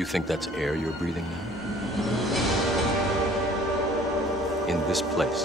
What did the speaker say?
You think that's air you're breathing now? In this place,